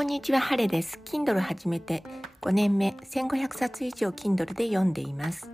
こんにちは、ハレです。Kindle 始めて5年目、1500冊以上 Kindle で読んでいます。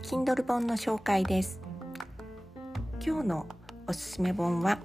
Kindle 本の紹介です。今日のおすすめ本は、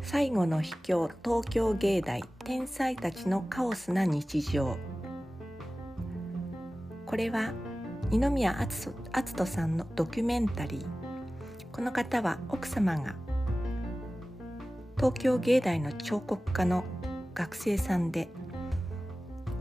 最後の秘境東京芸大天才たちのカオスな日常。これは二宮篤人さんのドキュメンタリー。この方は奥様が東京芸大の彫刻家の学生さんで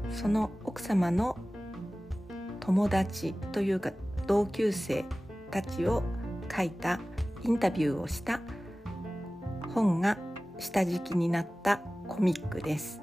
その奥様の友達というか同級生たちを書いたインタビューをした本が下敷きになったコミックです。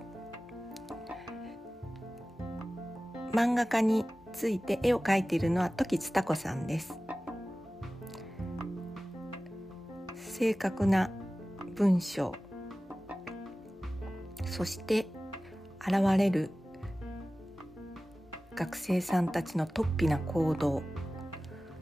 漫画家について絵を描いているのは時津多子さんです。正確な文章。そして現れる学生さんたちの突飛な行動。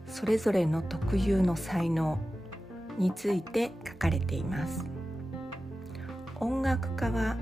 それぞれの特有の才能について書かれています。音楽家は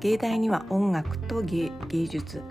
芸大には音楽と芸術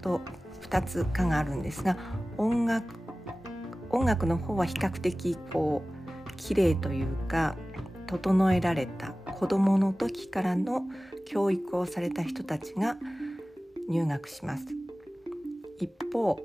と2つ科があるんですが音楽音楽の方は比較的こう綺麗というか整えられた子どもの時からの教育をされた人たちが入学します。一方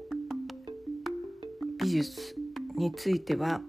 美術については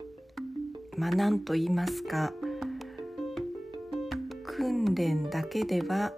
まあ何と言いますか訓練だけでは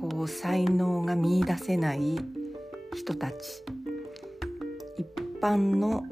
こう才能が見いだせない人たち。一般の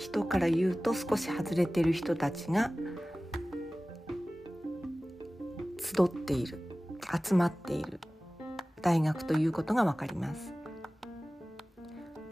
人から言うと少し外れてる人たちが集っている集まっている大学ということがわかります。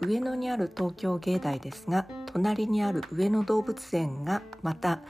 上野にある東京芸大ですが隣にある上野動物園がまた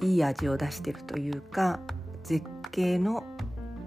いい味を出しているというか絶景の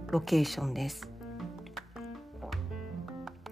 ロケーションです。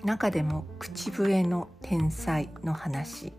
中でも口笛の天才の話。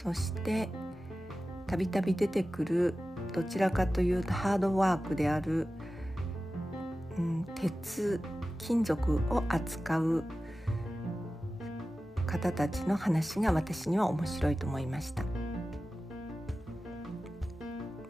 そしてたびたび出てくるどちらかというとハードワークである、うん、鉄金属を扱う方たちの話が私には面白いと思いました。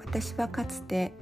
私はかつて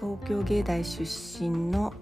東京芸大出身の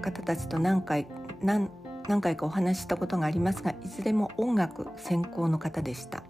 方たちと何回何何回かお話ししたことがありますがいずれも音楽専攻の方でした。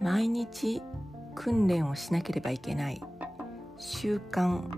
毎日訓練をしなければいけない。習慣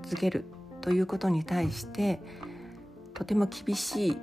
づけるということに対してとても厳しい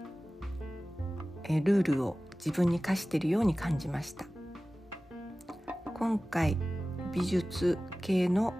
ルールを自分に課しているように感じました。今回美術系の、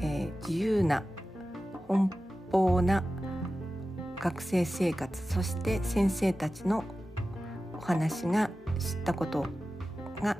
えー、自由な奔放な学生生活そして先生たちのお話が知ったことが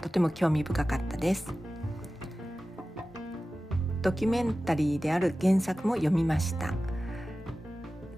とても興味深かったです。ドキュメンタリーである原作も読みました。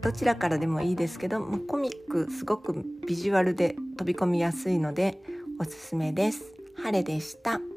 どちらからでもいいですけどコミックすごくビジュアルで飛び込みやすいのでおすすめです。晴れでした。